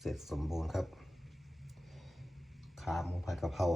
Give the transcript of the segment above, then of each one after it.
เสร็จสมบูรณ์ครับ ขาหมูผัดกะเพรา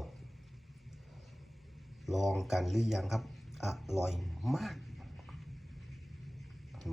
ลองกันหรือยังครับ อร่อยมาก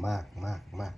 มากมากมาก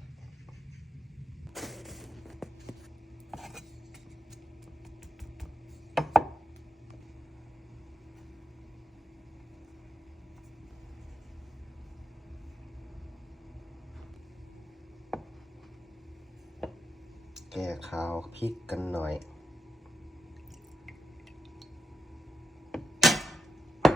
แก้ข่าวพริกกันหน่อย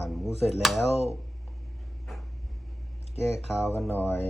หั่นหมูเสร็จแล้ว แก้ข่าวกันหน่อย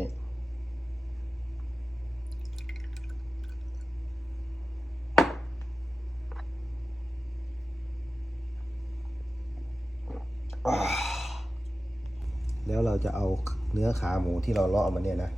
แล้วเราจะเอาเนื้อขาหมูที่เราเลาะมาเนี่ยนะ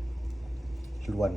รวน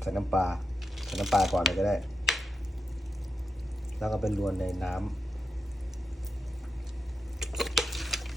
ใส่น้ำปลาใส่น้ำปลาก่อนเลยก็ได้ แล้วก็เป็นรวนในน้ำ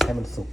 ให้มันสุก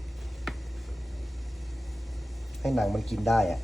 ให้หนังมันกินได้อะ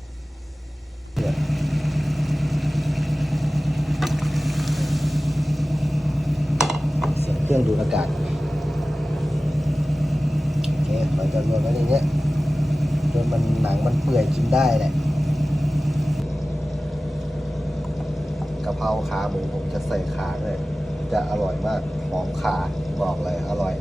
เนี่ยเสียงเครื่องดูดอากาศโอเคเราจะรวนไว้อย่างเงี้ยจนมันหนังมันเปื่อยกินได้แหละกะเพราขาหมูผมจะใส่ขาด้วยจะอร่อยมากหอมขาบอกเลยอร่อย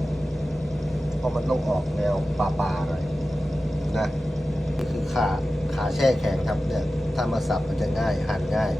ราะมันต้องออกแนวปลาปลาๆหน่อยนะนี่คือขาขาแช่แข็งครับเนี่ย ถ้ามาสับมันจะง่ายหั่นง่าย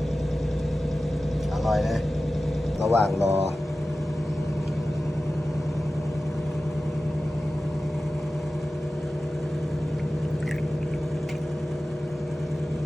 อร่อยเลยระหว่างรอ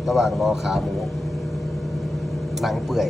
ระหว่างรอขาหมู หนังเปื่อย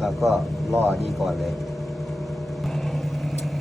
แล้วก็ล่อนี่ก่อนเลย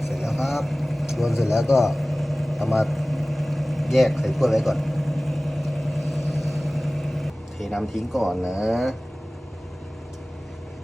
เสร็จแล้วครับ รวนเสร็จแล้วก็เอามาแยกใส่ถ้วยไว้ก่อน เทน้ำทิ้งก่อนนะ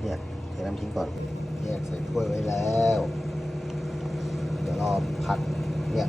เนี่ยเทน้ำทิ้งก่อน แยกใส่ถ้วยไว้แล้ว เดี๋ยวรอผัด เนี่ย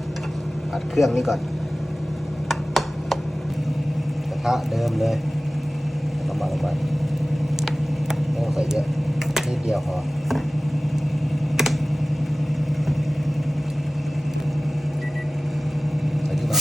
ผัดเครื่องนี้ก่อน กระทะเดิมเลยน้ำมันลงไปไม่ต้องใส่เยอะนิดเดียวพอ ใส่ที่มา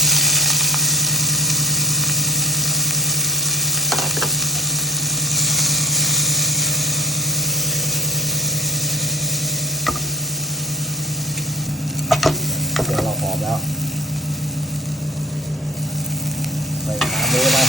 เดี๋ยวเราหอมแล้ว ใส่ขาหมูมา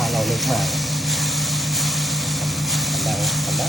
ถ้าเราเล็กมากทำได้ทำได้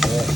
เออ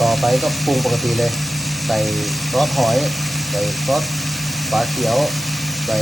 ต่อไปก็ปรุงปกติเลย ใส่ซอสหอย ใส่ซอสฝาเขียว ใส่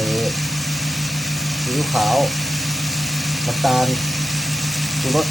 ซีอิ๊วขาวน้ำตาลปรุงรส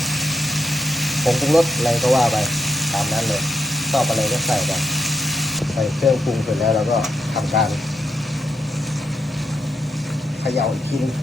ผงปรุงรสอะไรก็ว่าไป ตามนั้นเลยชอบอะไรก็ใส่ไปใส่เครื่องปรุงเสร็จแล้วเราก็ทำการ ย่าอีกทีนึง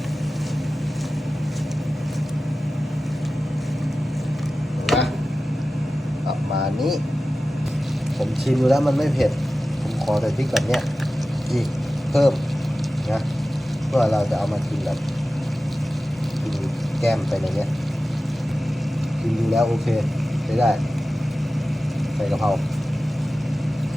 นะประมาณนี้ ผมชิมดูแล้วมันไม่เผ็ด ผมขอใส่พริกแบบเนี้ยอีกเพิ่มนะเพื่อเราจะเอามากินแบบกินแก้มไปในเนี้ยกินดูแล้วโอเคใช้ได้ใส่กะเพรา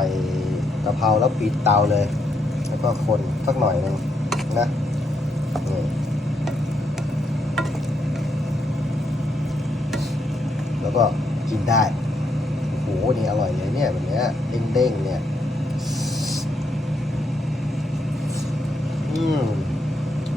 ส่กะเพราแล้วปิดเตาเลย แล้วก็คนสักหน่อยหนึงนะนี่แล้วก็กินได้โอ้โหนี่อร่อยเลยเนี่ยแบบเนี้ยเด้งๆเนี่ยอืม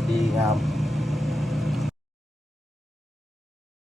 ดีงาม